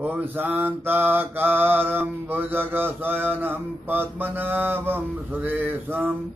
ॐ शान्ताकारं भुजगशयनं पद्मनाभं सुरेशं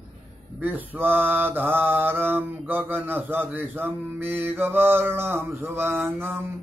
विश्वाधारं गगनसदृशं मेघवर्णं शुभाङ्गम्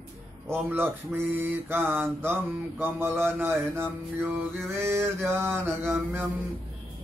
ॐ लक्ष्मीकान्तं कमलनयनं योगिवेद्यानगम्यं।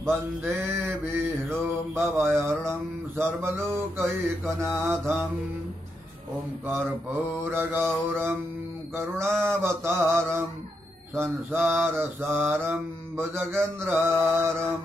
वंदे विष्णुं भवयर्णं सर्वलोकैकनाथम्। ॐ कर्पूरगौरं करुणावतारं संसारसारं भुजगेन्द्रारं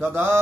सदा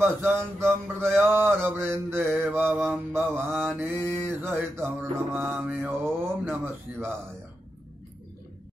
वसन्तं हृदयारवृन्दे भवं भवानी सहितं नमामि ॐ नमः शिवाय।